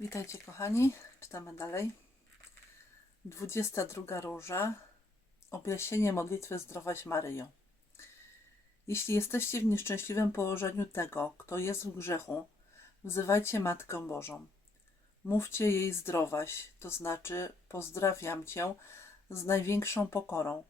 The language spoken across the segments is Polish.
Witajcie kochani, czytamy dalej. 22 róża. Objaśnienie modlitwy Zdrowaś Maryjo. Jeśli jesteście w nieszczęśliwym położeniu tego, kto jest w grzechu, wzywajcie Matkę Bożą. Mówcie jej zdrowaś, to znaczy pozdrawiam Cię z największą pokorą.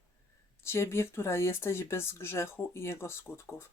Ciebie, która jesteś bez grzechu i jego skutków.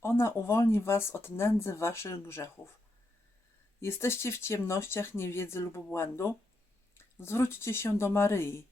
Ona uwolni Was od nędzy Waszych grzechów. Jesteście w ciemnościach niewiedzy lub błędu? Zwróćcie się do Maryi.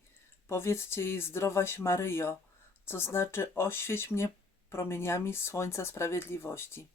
Powiedzcie jej zdrowaś Maryjo, co znaczy oświeć mnie promieniami słońca sprawiedliwości.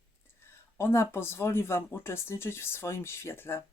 Ona pozwoli wam uczestniczyć w swoim świetle.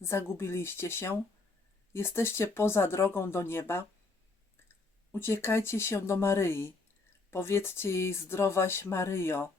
Zagubiliście się? Jesteście poza drogą do nieba? Uciekajcie się do Maryi. Powiedzcie jej zdrowaś Maryjo,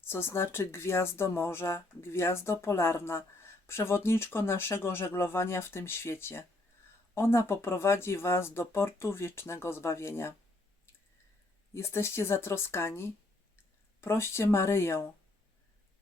co znaczy gwiazdo morza, gwiazdo polarna, przewodniczko naszego żeglowania w tym świecie. Ona poprowadzi was do portu wiecznego zbawienia. Jesteście zatroskani? Proście Maryję.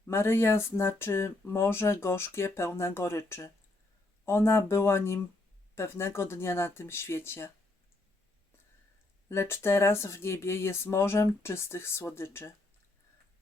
Maryja znaczy morze gorzkie pełne goryczy. Ona była nim pewnego dnia na tym świecie. Lecz teraz w niebie jest morzem czystych słodyczy.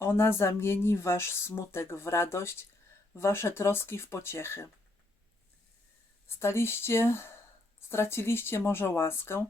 Ona zamieni wasz smutek w radość, wasze troski w pociechy. Staliście, straciliście może łaskę,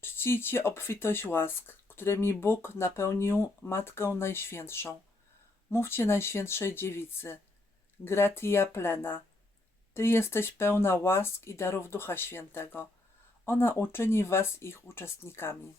czcijcie obfitość łask, którymi Bóg napełnił Matkę Najświętszą. Mówcie Najświętszej Dziewicy, gratia plena, Ty jesteś pełna łask i darów Ducha Świętego. Ona uczyni was ich uczestnikami.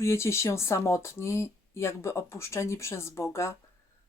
Czujecie się samotni, jakby opuszczeni przez Boga?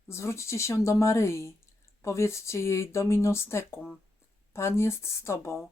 Zwróćcie się do Maryi. Powiedzcie jej Dominus tecum. Pan jest z tobą.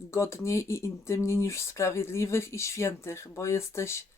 Godniej i intymniej niż sprawiedliwych i świętych, bo jesteś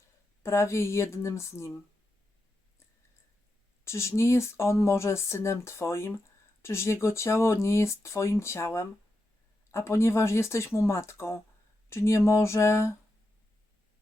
prawie jednym z nim. Czyż nie jest on może synem twoim? Czyż jego ciało nie jest twoim ciałem? A ponieważ jesteś mu matką, czy nie może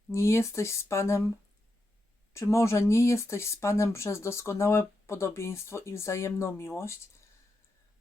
nie jesteś z Panem, czy może nie jesteś z Panem przez doskonałe podobieństwo i wzajemną miłość?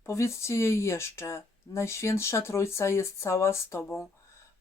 Powiedzcie jej jeszcze, Najświętsza Trójca jest cała z Tobą,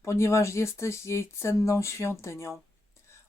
ponieważ jesteś jej cenną świątynią.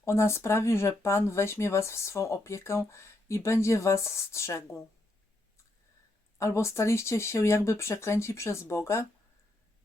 Ona sprawi, że Pan weźmie Was w swą opiekę i będzie Was strzegł. Albo staliście się jakby przeklęci przez Boga?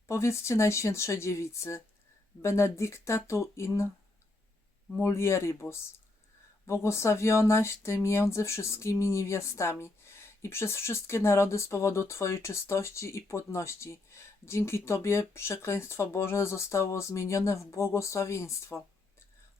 Powiedzcie Najświętszej Dziewicy, Benedicta tu in mulieribus. Błogosławionaś Ty między wszystkimi niewiastami i przez wszystkie narody z powodu Twojej czystości i płodności. Dzięki Tobie przekleństwo Boże zostało zmienione w błogosławieństwo.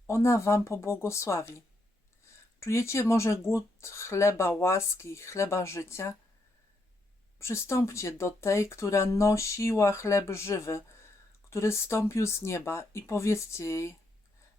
Ona Wam pobłogosławi. Czujecie może głód chleba łaski, chleba życia? Przystąpcie do tej, która nosiła chleb żywy, który stąpił z nieba i powiedzcie jej,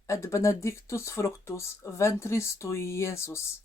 et benedictus fructus ventris tui Jezus.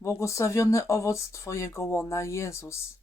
Błogosławiony owoc Twojego łona, Jezus,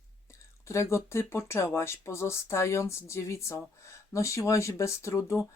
którego Ty poczęłaś, pozostając dziewicą, nosiłaś bez trudu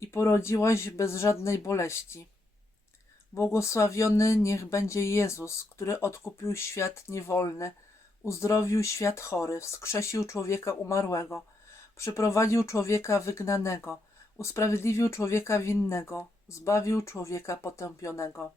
i porodziłaś bez żadnej boleści. Błogosławiony niech będzie Jezus, który odkupił świat niewolny, uzdrowił świat chory, wskrzesił człowieka umarłego, przyprowadził człowieka wygnanego, usprawiedliwił człowieka winnego, zbawił człowieka potępionego.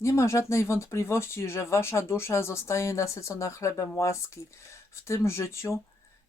Nie ma żadnej wątpliwości, że wasza dusza zostaje nasycona chlebem łaski w tym życiu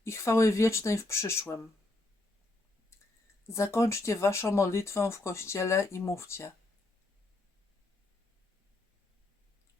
i chwały wiecznej w przyszłym. Zakończcie waszą modlitwę w kościele i mówcie.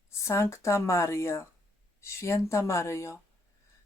Sancta Maria, święta Maryjo,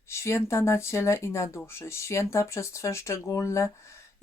święta na ciele i na duszy, święta przez Twe szczególne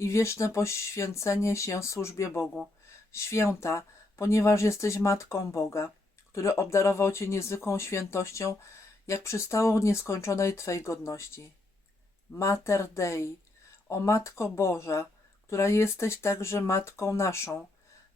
i wieczne poświęcenie się służbie Bogu. Święta, ponieważ jesteś Matką Boga, który obdarował Cię niezwykłą świętością, jak przystało nieskończonej Twej godności. Mater Dei, o Matko Boża, która jesteś także Matką naszą,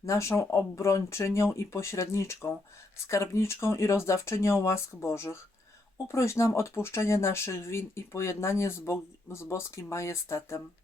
naszą obrończynią i pośredniczką, skarbniczką i rozdawczynią łask Bożych. Uproś nam odpuszczenie naszych win i pojednanie z, Bo z boskim majestatem.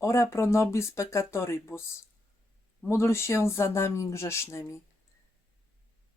Ora pro nobis peccatoribus. Módl się za nami grzesznymi.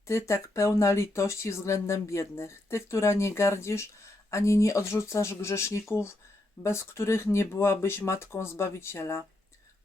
Ty tak pełna litości względem biednych, Ty, która nie gardzisz ani nie odrzucasz grzeszników, bez których nie byłabyś matką Zbawiciela.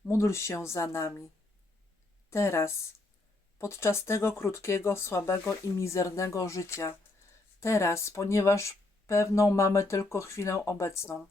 Módl się za nami. Teraz, podczas tego krótkiego, słabego i mizernego życia. Teraz, ponieważ pewną mamy tylko chwilę obecną.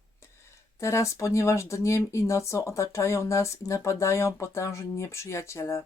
Teraz, ponieważ dniem i nocą otaczają nas i napadają potężni nieprzyjaciele.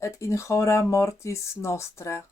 Et in hora mortis nostra.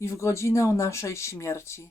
I w godzinę naszej śmierci,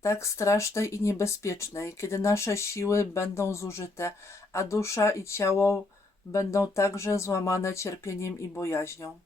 tak strasznej i niebezpiecznej, kiedy nasze siły będą zużyte, a dusza i ciało będą także złamane cierpieniem i bojaźnią.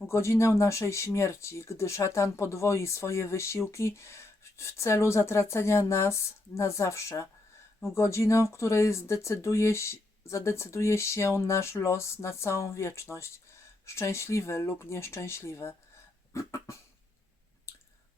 W godzinę naszej śmierci, gdy szatan podwoi swoje wysiłki w celu zatracenia nas na zawsze, w godzinę, w której zdecyduje, zadecyduje się nasz los na całą wieczność, szczęśliwy lub nieszczęśliwy.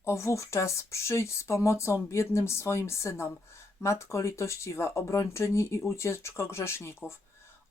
O wówczas przyjdź z pomocą biednym swoim synom, Matko litościwa, obrończyni i ucieczko grzeszników.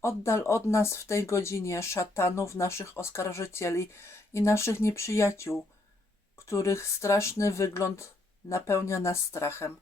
Oddal od nas w tej godzinie szatanów naszych oskarżycieli i naszych nieprzyjaciół, których straszny wygląd napełnia nas strachem.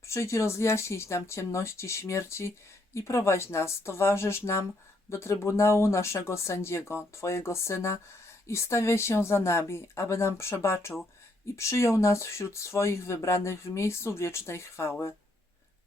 Przyjdź rozjaśnić nam ciemności śmierci i prowadź nas, towarzysz nam do trybunału naszego sędziego, Twojego Syna i stawiaj się za nami, aby nam przebaczył i przyjął nas wśród swoich wybranych w miejscu wiecznej chwały.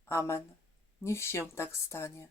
Amen. Niech się tak stanie.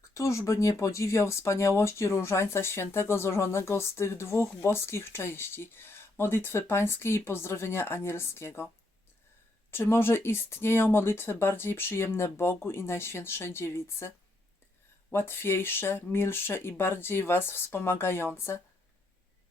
Któż by nie podziwiał wspaniałości różańca świętego złożonego z tych dwóch boskich części, modlitwy pańskiej i pozdrowienia anielskiego? Czy może istnieją modlitwy bardziej przyjemne Bogu i Najświętszej Dziewicy? Łatwiejsze, milsze i bardziej was wspomagające?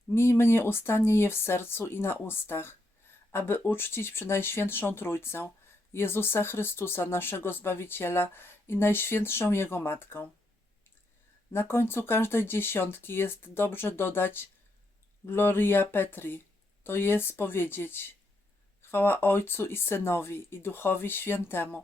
Miejmy nieustannie je w sercu i na ustach, aby uczcić Przenajświętszą Trójcę, Jezusa Chrystusa, naszego Zbawiciela i Najświętszą Jego Matkę. Na końcu każdej dziesiątki jest dobrze dodać Gloria Petri, to jest powiedzieć Chwała Ojcu i Synowi i Duchowi Świętemu,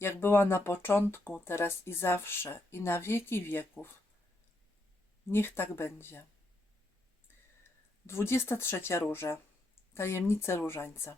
jak była na początku, teraz i zawsze, i na wieki wieków. Niech tak będzie. 23 róża. Tajemnice różańca.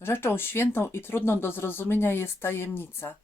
Rzeczą świętą i trudną do zrozumienia jest tajemnica.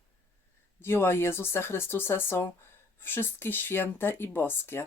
Dzieła Jezusa Chrystusa są wszystkie święte i boskie,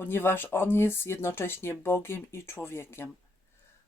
ponieważ On jest jednocześnie Bogiem i człowiekiem.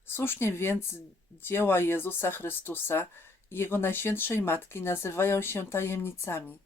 Słusznie więc dzieła Jezusa Chrystusa i Jego Najświętszej Matki nazywają się tajemnicami.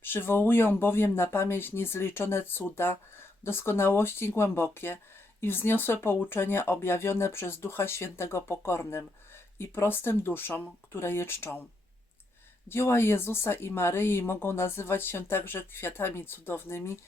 Przywołują bowiem na pamięć niezliczone cuda, doskonałości głębokie i wzniosłe pouczenia objawione przez Ducha Świętego pokornym i prostym duszom, które je czczą. Dzieła Jezusa i Maryi mogą nazywać się także kwiatami cudownymi,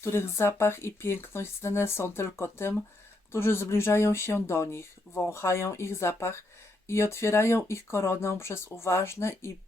których zapach i piękność znane są tylko tym, którzy zbliżają się do nich, wąchają ich zapach i otwierają ich koronę przez uważne i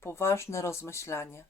poważne rozmyślanie.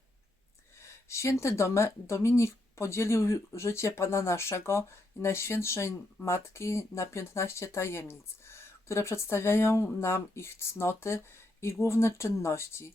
Święty Dome- Dominik podzielił życie Pana naszego i Najświętszej Matki na piętnaście tajemnic, które przedstawiają nam ich cnoty i główne czynności.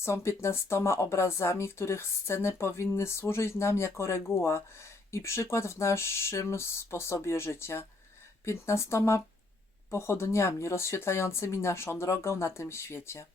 Są piętnastoma obrazami, których sceny powinny służyć nam jako reguła i przykład w naszym sposobie życia. Piętnastoma pochodniami rozświetlającymi naszą drogę na tym świecie.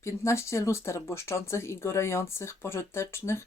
Piętnaście luster błyszczących i gorejących, pożytecznych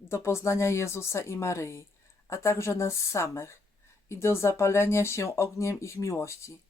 do poznania Jezusa i Maryi, a także nas samych i do zapalenia się ogniem ich miłości.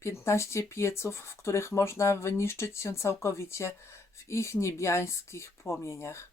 Piętnaście pieców, w których można wyniszczyć się całkowicie w ich niebiańskich płomieniach.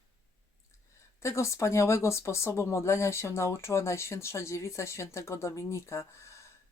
Tego wspaniałego sposobu modlenia się nauczyła Najświętsza Dziewica świętego Dominika,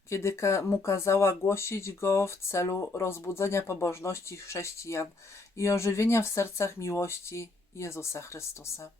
kiedy mu kazała głosić go w celu rozbudzenia pobożności chrześcijan i ożywienia w sercach miłości Jezusa Chrystusa.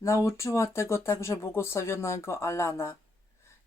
Nauczyła tego także błogosławionego Alana.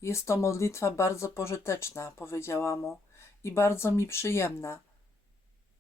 Jest to modlitwa bardzo pożyteczna, powiedziała mu, i bardzo mi przyjemna.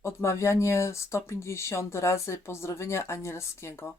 Odmawianie 150 razy pozdrowienia anielskiego.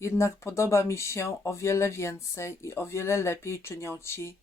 Jednak podoba mi się o wiele więcej i o wiele lepiej czynią ci,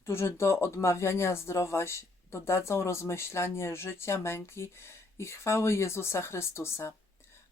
którzy do odmawiania zdrowaś dodadzą rozmyślanie życia, męki i chwały Jezusa Chrystusa,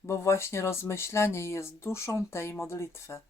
bo właśnie rozmyślanie jest duszą tej modlitwy.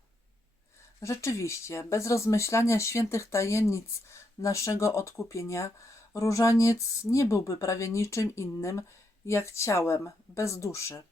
Rzeczywiście, bez rozmyślania świętych tajemnic naszego odkupienia, różaniec nie byłby prawie niczym innym jak ciałem bez duszy,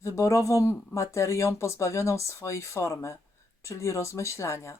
wyborową materią pozbawioną swojej formy, czyli rozmyślania,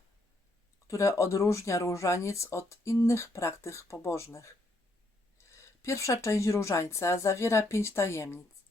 które odróżnia różaniec od innych praktyk pobożnych. Pierwsza część różańca zawiera pięć tajemnic.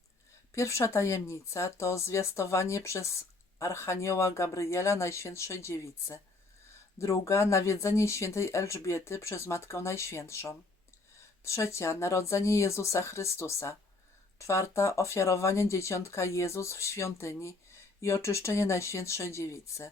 Pierwsza tajemnica to zwiastowanie przez Archanioła Gabriela Najświętszej Dziewicy. Druga nawiedzenie świętej Elżbiety przez Matkę Najświętszą. Trzecia narodzenie Jezusa Chrystusa. Czwarta ofiarowanie dzieciątka Jezus w świątyni i oczyszczenie Najświętszej Dziewicy.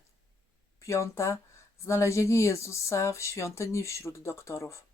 Piąta znalezienie Jezusa w świątyni wśród doktorów.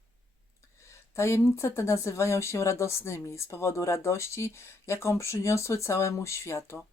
Tajemnice te nazywają się radosnymi z powodu radości, jaką przyniosły całemu światu.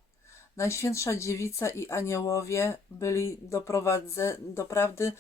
Najświętsza Dziewica i aniołowie byli doprowadze, doprawdy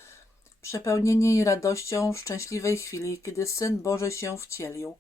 przepełnieni radością w szczęśliwej chwili, kiedy Syn Boży się wcielił.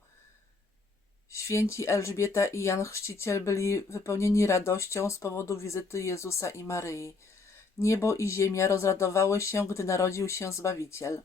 Święci Elżbieta i Jan Chrzciciel byli wypełnieni radością z powodu wizyty Jezusa i Maryi. Niebo i ziemia rozradowały się, gdy narodził się Zbawiciel.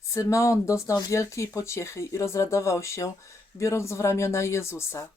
Symeon doznał wielkiej pociechy i rozradował się, biorąc w ramiona Jezusa.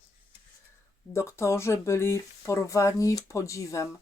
Doktorzy byli porwani podziwem,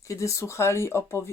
kiedy słuchali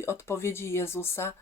odpowiedzi Jezusa,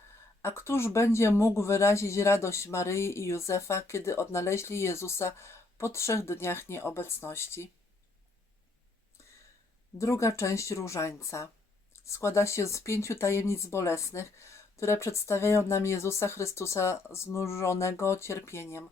a któż będzie mógł wyrazić radość Maryi i Józefa, kiedy odnaleźli Jezusa po trzech dniach nieobecności? Druga część różańca składa się z pięciu tajemnic bolesnych, które przedstawiają nam Jezusa Chrystusa znużonego cierpieniem,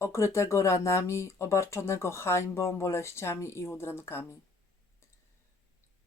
okrytego ranami, obarczonego hańbą, boleściami i udrękami.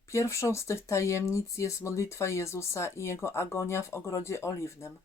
Pierwszą z tych tajemnic jest modlitwa Jezusa i jego agonia w ogrodzie oliwnym,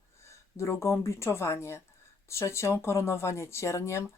drugą biczowanie, trzecią koronowanie cierniem,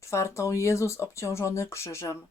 czwartą Jezus obciążony krzyżem,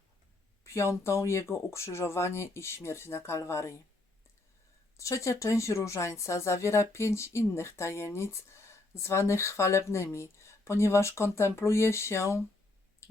piątą jego ukrzyżowanie i śmierć na Kalwarii. Trzecia część różańca zawiera pięć innych tajemnic, zwanych chwalebnymi, ponieważ kontempluje się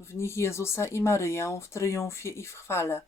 w nich Jezusa i Maryję w triumfie i w chwale.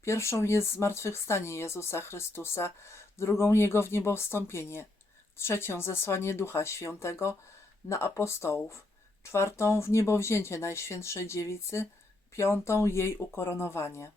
Pierwszą jest zmartwychwstanie Jezusa Chrystusa, drugą Jego w niebo wstąpienie, trzecią zesłanie Ducha Świętego na apostołów, czwartą w niebo wzięcie Najświętszej Dziewicy, piątą jej ukoronowanie.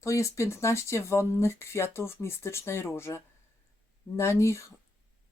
To jest piętnaście wonnych kwiatów mistycznej róży. Na nich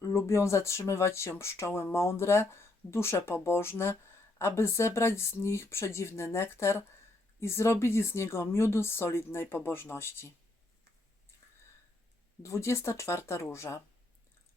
lubią zatrzymywać się pszczoły mądre, dusze pobożne, aby zebrać z nich przedziwny nektar i zrobić z niego miód solidnej pobożności. 24 róża.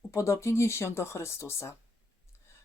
Upodobnienie się do Chrystusa.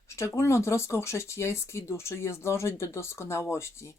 Szczególną troską chrześcijańskiej duszy jest dążyć do doskonałości.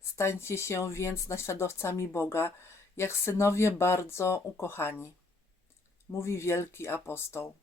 Stańcie się więc naśladowcami Boga, jak synowie bardzo ukochani, mówi wielki apostoł.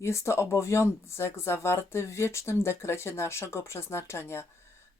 Jest to obowiązek zawarty w wiecznym dekrecie naszego przeznaczenia,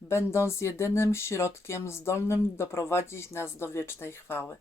będąc jedynym środkiem zdolnym doprowadzić nas do wiecznej chwały.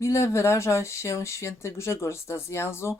Mile wyraża się święty Grzegorz z Dazjanzu,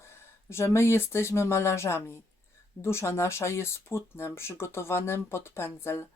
że my jesteśmy malarzami. Dusza nasza jest płótnem przygotowanym pod pędzel,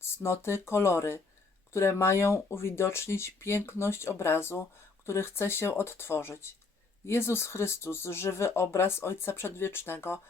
cnoty, kolory – które mają uwidocznić piękność obrazu, który chce się odtworzyć. Jezus Chrystus, żywy obraz Ojca Przedwiecznego,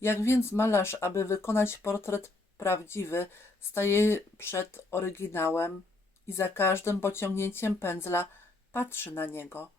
jak więc malarz, aby wykonać portret prawdziwy, staje przed oryginałem i za każdym pociągnięciem pędzla patrzy na niego.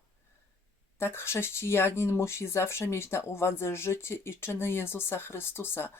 Tak chrześcijanin musi zawsze mieć na uwadze życie i czyny Jezusa Chrystusa,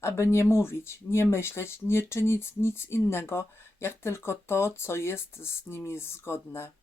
aby nie mówić, nie myśleć, nie czynić nic innego, jak tylko to, co jest z nimi zgodne.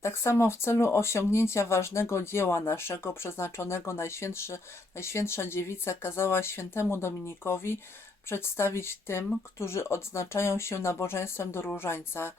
Tak samo w celu osiągnięcia ważnego dzieła naszego przeznaczonego Najświętszy, Najświętsza Dziewica kazała świętemu Dominikowi przedstawić tym, którzy odznaczają się nabożeństwem do różańca,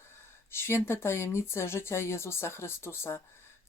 święte tajemnice życia Jezusa Chrystusa,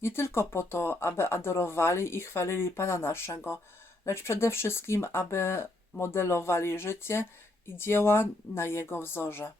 nie tylko po to, aby adorowali i chwalili Pana naszego, lecz przede wszystkim, aby modelowali życie i dzieła na Jego wzorze.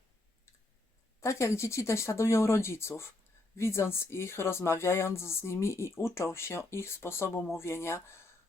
Tak jak dzieci naśladują rodziców, widząc ich, rozmawiając z nimi i uczą się ich sposobu mówienia,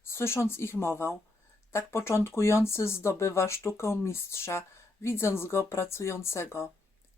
słysząc ich mowę, tak początkujący zdobywa sztukę mistrza, widząc go pracującego.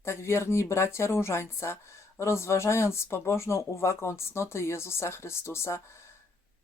Tak wierni bracia różańca rozważając z pobożną uwagą cnoty Jezusa Chrystusa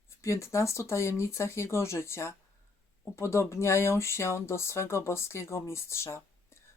w piętnastu tajemnicach Jego życia, upodobniają się do swego boskiego mistrza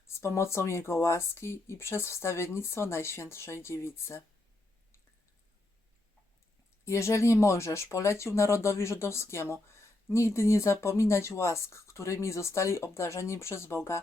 z pomocą Jego łaski i przez wstawiennictwo Najświętszej Dziewicy. Jeżeli Mojżesz polecił narodowi żydowskiemu. Nigdy nie zapominać łask, którymi zostali obdarzeni przez Boga,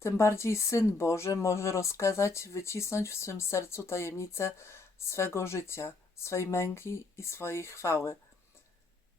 tym bardziej Syn Boży może rozkazać wycisnąć w swym sercu tajemnicę swego życia, swej męki i swojej chwały,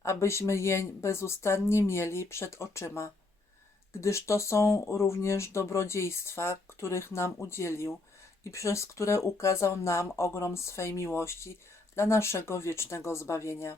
abyśmy jeń bezustannie mieli przed oczyma, gdyż to są również dobrodziejstwa, których nam udzielił i przez które ukazał nam ogrom swej miłości dla naszego wiecznego zbawienia.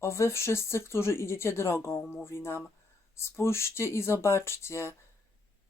O wy wszyscy, którzy idziecie drogą, mówi nam, spójrzcie i zobaczcie,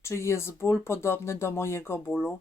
czy jest ból podobny do mojego bólu.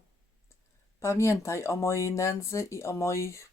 Pamiętaj o mojej nędzy i o moich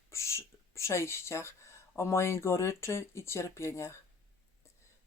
przejściach, o mojej goryczy i cierpieniach.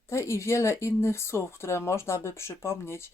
Te i wiele innych słów, które można by przypomnieć,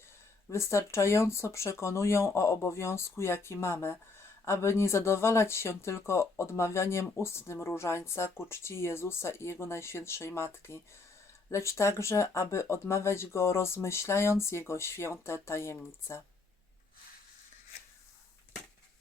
wystarczająco przekonują o obowiązku, jaki mamy, aby nie zadowalać się tylko odmawianiem ustnym różańca ku czci Jezusa i Jego Najświętszej Matki, lecz także, aby odmawiać go rozmyślając Jego święte tajemnice.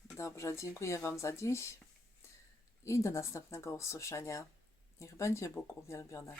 Dobrze, dziękuję Wam za dziś i do następnego usłyszenia. Niech będzie Bóg uwielbiony.